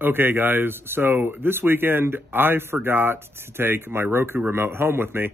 Okay guys, so this weekend I forgot to take my Roku remote home with me.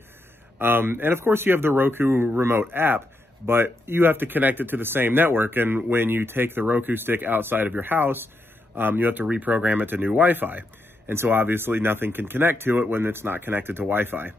Um, and of course you have the Roku remote app, but you have to connect it to the same network. And when you take the Roku stick outside of your house, um, you have to reprogram it to new Wi-Fi. And so obviously nothing can connect to it when it's not connected to Wi-Fi.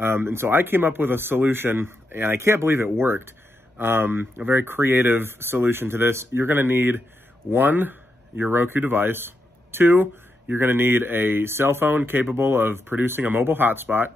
Um, and so I came up with a solution and I can't believe it worked. Um, a very creative solution to this. You're gonna need one, your Roku device, Two, you're going to need a cell phone capable of producing a mobile hotspot.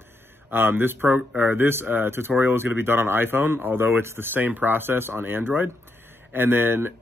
Um, this pro or this uh, tutorial is going to be done on iPhone, although it's the same process on Android. And then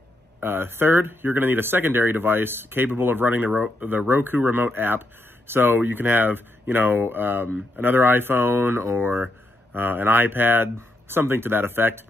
uh, third, you're going to need a secondary device capable of running the, Ro the Roku remote app. So you can have, you know, um, another iPhone or uh, an iPad, something to that effect.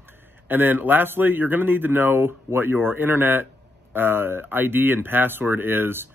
And then lastly, you're going to need to know what your internet uh, ID and password is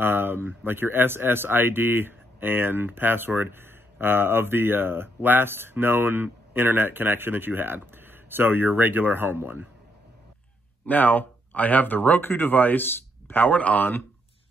um, like your SSID and password uh, of the uh, last known internet connection that you had. So your regular home one. Now, I have the Roku device powered on,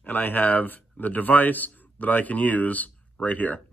and I have the device that I can use right here.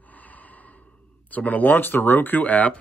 So I'm going to launch the Roku app.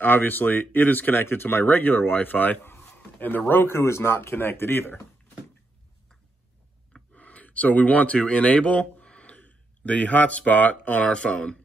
Obviously, it is connected to my regular Wi-Fi, and the Roku is not connected either. So we want to enable the hotspot on our phone.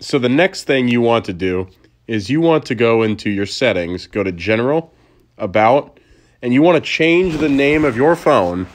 So the next thing you want to do is you want to go into your settings, go to General, About, and you want to change the name of your phone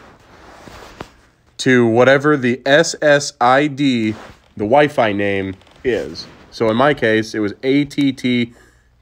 to whatever the SSID, the Wi-Fi name is. So in my case, it was ATT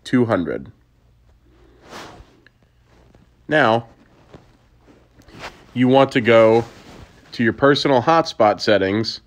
200. Now, you want to go to your personal hotspot settings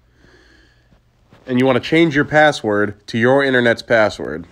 and you want to change your password to your internet's password.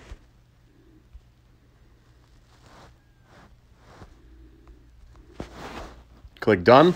Click done,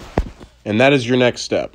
and that is your next step.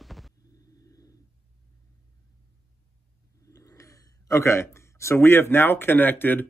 Okay, so we have now connected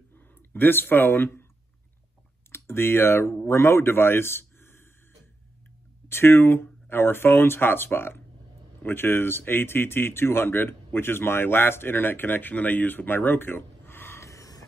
this phone the uh, remote device to our phone's hotspot, which is ATT200, which is my last internet connection that I use with my Roku.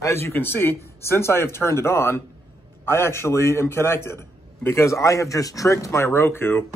As you can see, since I have turned it on, I actually am connected because I have just tricked my Roku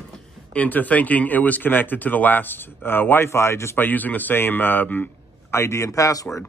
into thinking it was connected to the last uh, Wi-Fi just by using the same um, ID and password.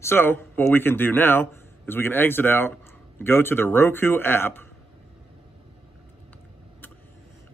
So what we can do now is we can exit out go to the Roku app.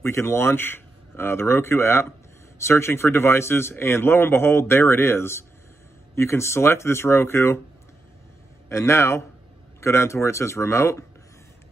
We can launch uh, the Roku app, searching for devices, and lo and behold, there it is. You can select this Roku, and now go down to where it says remote,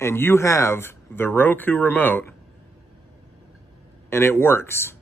and you have the Roku remote, and it works.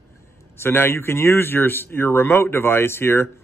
So now you can use your, your remote device here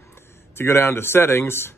to go down to settings,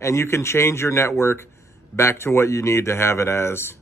and you can change your network back to what you need to have it as